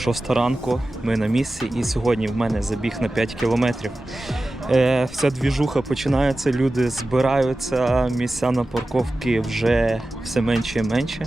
Шоста ранку, ми на місці, і сьогодні в мене забіг на 5 кілометрів. Е, вся двіжуха починається, люди збираються, місця на парковки вже все менше і менше.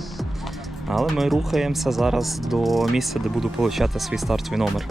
Але ми рухаємося зараз до місця, де буду отримати свій стартовий номер.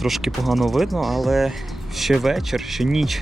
Трошки погано видно, але ще вечір, ще ніч.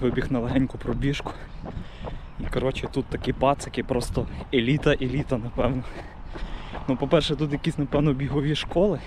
Вибіг на легеньку пробіжку. І коротше тут такі пацики, просто еліта, еліта, напевно. Ну, по-перше, тут якісь, напевно, бігові школи,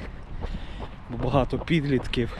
бо багато підлітків.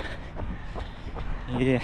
І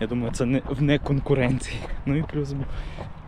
я думаю, це не в неконкуренції. Ну і плюс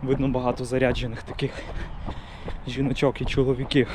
видно багато заряджених таких жіночок і чоловіків.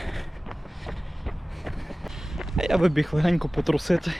А я вибіг легенько потрусити.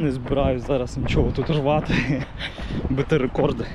Не збираюсь зараз нічого тут рвати, бити рекорди.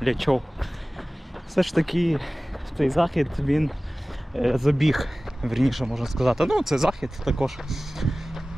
Для чого? Все ж таки цей захід він е, забіг, верніше можна сказати. Ну, це захід також.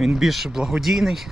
Він більш благодійний.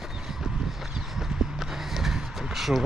Так що.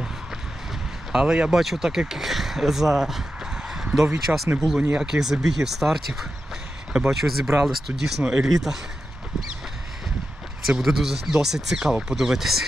Але я бачу, так як за довгий час не було ніяких забігів, стартів. Я бачу, зібрались тут дійсно еліта. Це буде дуже, досить цікаво подивитися.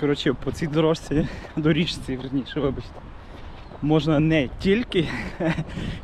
Коротше, по цій дорожці, доріжці, верніше, вибачте, можна не тільки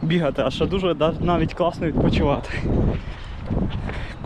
бігати, а ще дуже навіть класно відпочивати.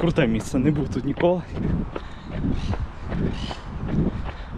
Круте місце, не був тут ніколи.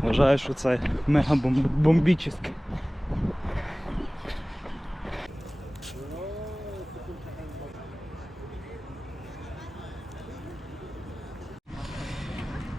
Вважаю, що це мега бомбічне.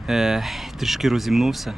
Е, трішки розімнувся.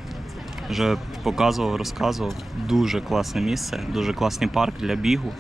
Вже показував, розказував. Дуже класне місце, дуже класний парк для бігу.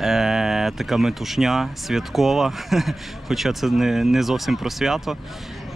Е, така метушня святкова, хоча це не, не зовсім про свято.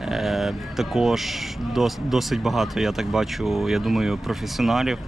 Е, також дос, досить багато, я так бачу, я думаю, професіоналів,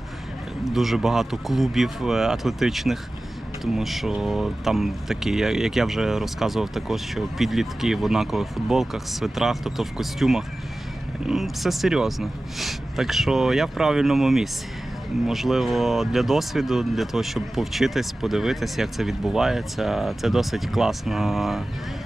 дуже багато клубів е, атлетичних. Тому що там такі, як я вже розказував, також що підлітки в однакових футболках, свитрах, тобто в костюмах. Ну, Все серйозно. Так що я в правильному місці. Можливо, для досвіду, для того, щоб повчитись, подивитись, як це відбувається. Це досить класно,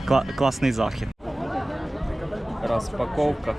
кла- класний захід. Розпаковка.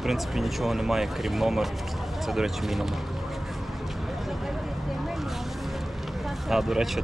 В принципі, нічого немає, крім номер. Це, до речі, мій номер. А, до речі,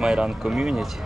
Майран Community.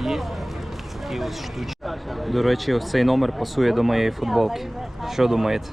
І такі ось штучки. До речі, ось цей номер пасує до моєї футболки. Що думаєте?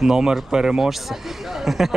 Номер переможця.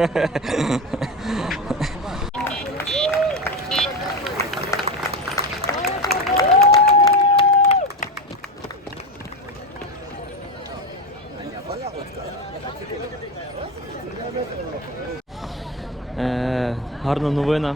Е, гарна новина.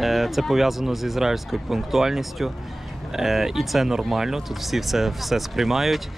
Е, це пов'язано з ізраїльською пунктуальністю. Е, і це нормально, тут всі все, все сприймають.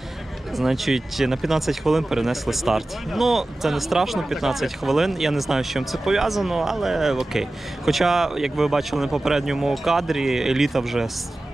Значить, на 15 хвилин перенесли старт. Ну, це не страшно, 15 хвилин. Я не знаю, з чим це пов'язано, але окей. Хоча, як ви бачили на попередньому кадрі, еліта вже,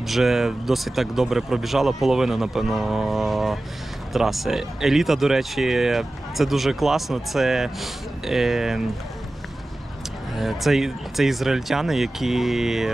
вже досить так добре пробіжала, половину, напевно, траси. Еліта, до речі, це дуже класно. Це е, е це, це ізраїльтяни, які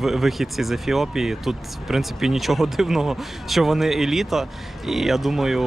вихідці з Ефіопії. Тут, в принципі, нічого дивного, що вони еліта. І я думаю,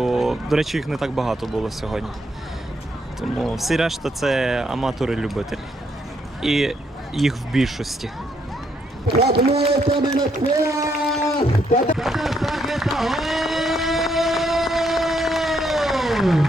до речі, їх не так багато було сьогодні. Тому всі решта це аматори-любителі. І їх в більшості. Рабнується мене! תדע את ההון!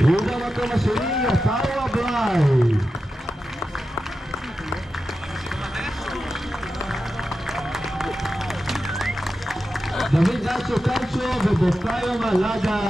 ובמקום השני יצאו הבלאי דוד גלצ'ו קלצ'ו ובופיו מלאדה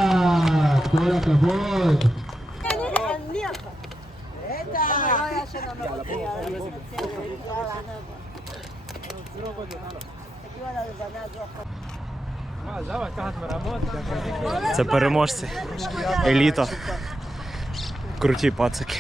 כל הכבוד Це переможці. Еліта. Круті пацики.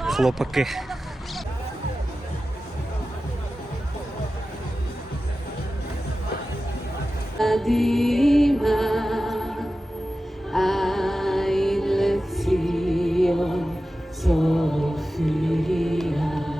Хлопаки. קדימה, עין לציון צופיה.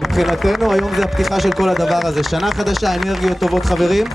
מבחינתנו היום זה הפתיחה של כל הדבר הזה. שנה חדשה, אנרגיות טובות חברים.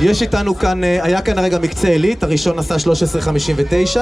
יש איתנו כאן, אה, היה כאן הרגע מקצה עילית, הראשון עשה 13.59,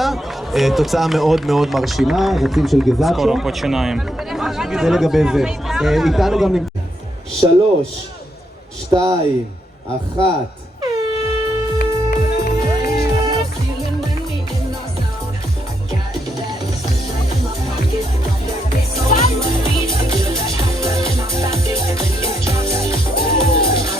אה, תוצאה מאוד מאוד מרשימה, רצים של גזאצ'ו. זה לגבי זה. אה, איתנו גם נמצא... שלוש, שתיים, אחת.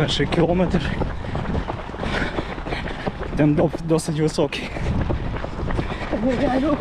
Перший кілометр. Темп досить високий.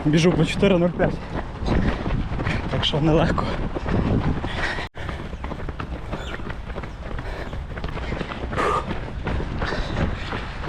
Біжу по 4.05. Так що нелегко.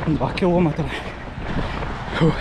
Два кілометри. Фух.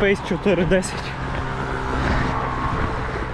Пейс 4.10.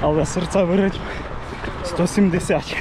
Але серцевий ритм 170.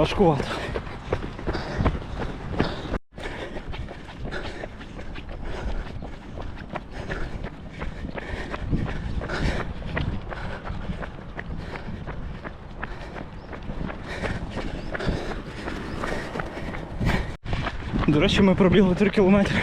Важкувато. До речі, ми пробігли 3 кілометри.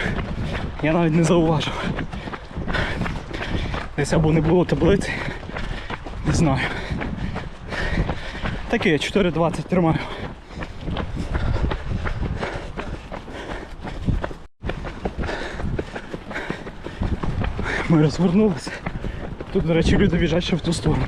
Я навіть не зауважив. Десь або не було таблиці. Не знаю. Таке, 4.20 тримаю. Ми розвернулися. Тут, до речі, люди біжать ще в ту сторону.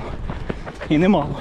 І немало.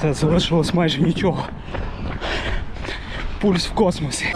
Це залишилось майже нічого. Пульс в космосі.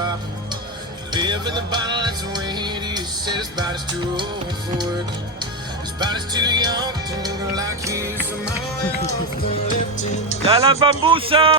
Live in the bottle, that's the way it is. Said his body's too old for work. His body's too young to move like he's from off the lifting. יאללה במבוסה!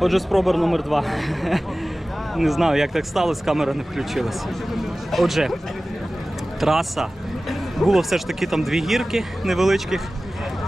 Отже, спробер номер два. Не знаю, як так сталося, камера не включилася. Отже, траса. Було все ж таки там дві гірки невеличких,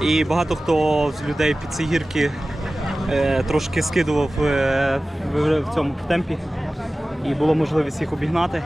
і багато хто з людей під ці гірки е, трошки скидував е, в, в цьому в темпі, і було можливість їх обігнати.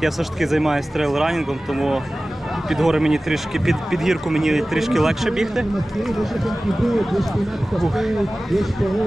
Я все ж таки займаюся трейл-ранінгом, тому під гори мені трішки, під, під гірку мені трішки легше бігти.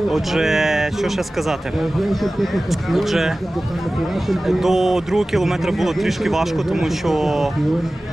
Отже, що ще сказати? Отже, до другого кілометра було трішки важко, тому що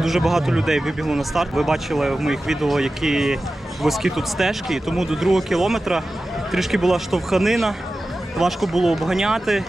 дуже багато людей вибігло на старт. Ви бачили в моїх відео, які вузькі тут стежки, тому до другого кілометра трішки була штовханина, важко було обганяти.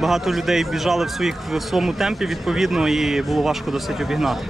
Багато людей біжали в, своїх, в своєму темпі, відповідно, і було важко досить обігнати.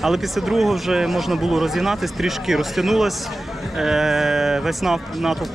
Але після другого вже можна було розігнатись, трішки розтягнулась е, весь натовп.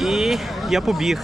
І я побіг.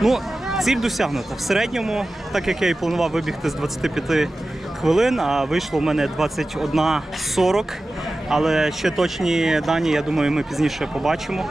Ну, ціль досягнута. В середньому, так як я і планував вибігти з 25 хвилин, а вийшло в мене 21.40. Але ще точні дані, я думаю, ми пізніше побачимо.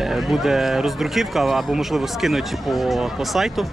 Е, Буде роздруківка або, можливо, скинуть по, по сайту.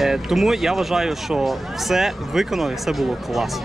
Е, Тому я вважаю, що все виконано і все було класно.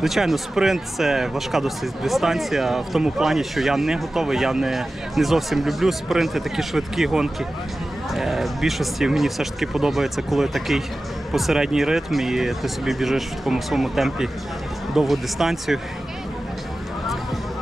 Звичайно, спринт це важка досить дистанція в тому плані, що я не готовий, я не, не зовсім люблю спринти, такі швидкі гонки. Е, В більшості мені все ж таки подобається, коли такий посередній ритм і ти собі біжиш в такому своєму темпі довгу дистанцію.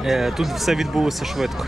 Е, Тут все відбулося швидко.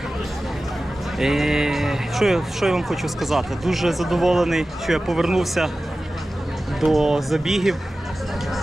Е, Що що я вам хочу сказати? Дуже задоволений, що я повернувся до забігів.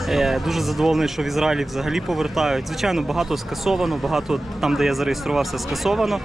Е, Дуже задоволений, що в Ізраїлі взагалі повертають. Звичайно, багато скасовано, багато там, де я зареєструвався, скасовано.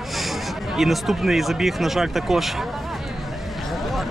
І наступний забіг, на жаль, також,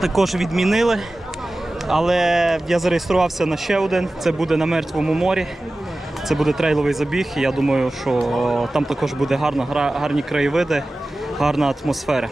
також відмінили. Але я зареєструвався на ще один. Це буде на Мертвому морі. Це буде трейловий забіг. Я думаю, що там також буде гарно, гарні краєвиди, гарна атмосфера.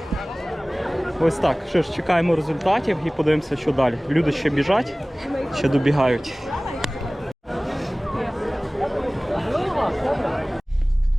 Ось так. Що ж, чекаємо результатів і подивимося, що далі. Люди ще біжать, ще добігають.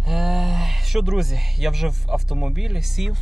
Е, Що, друзі, я вже в автомобілі сів.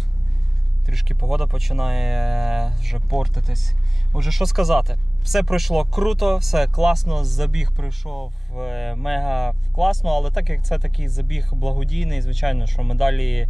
Трішки погода починає вже портитись. Отже, що сказати? Все пройшло круто, все класно. Забіг пройшов е, мега класно, але так як це такий забіг благодійний, звичайно, що медалі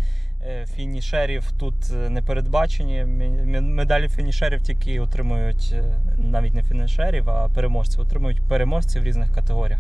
е, фінішерів тут е, не передбачені. Медалі фінішерів тільки отримують навіть не фінішерів, а переможці. Отримують переможці в різних категоріях.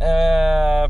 Е,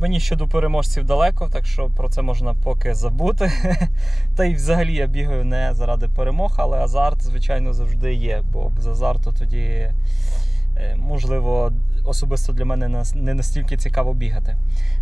Мені ще до переможців далеко, так що про це можна поки забути. Та й взагалі я бігаю не заради перемог, але азарт, звичайно, завжди є. Бо без азарту тоді, е, можливо, особисто для мене не настільки цікаво бігати.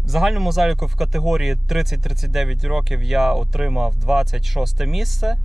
В загальному заліку в категорії 30-39 років я отримав 26 місце.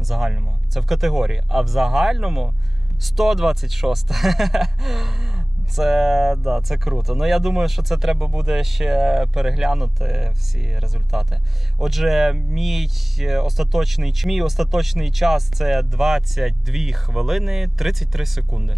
В загальному. Це в категорії. А в загальному 126. Це, да, це круто. Ну я думаю, що це треба буде ще переглянути всі результати. Отже, мій е, остаточний, мій остаточний час це 22 хвилини 33 секунди.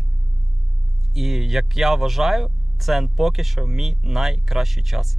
І як я вважаю, це поки що мій найкращий час.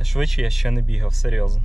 Е, Швидше я ще не бігав, серйозно.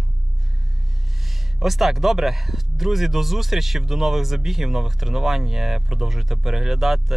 Ось так, добре. Друзі, до зустрічі, до нових забігів, нових тренувань. Е, Продовжуйте переглядати,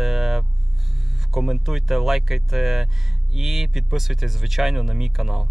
коментуйте, лайкайте і підписуйтесь, звичайно, на мій канал.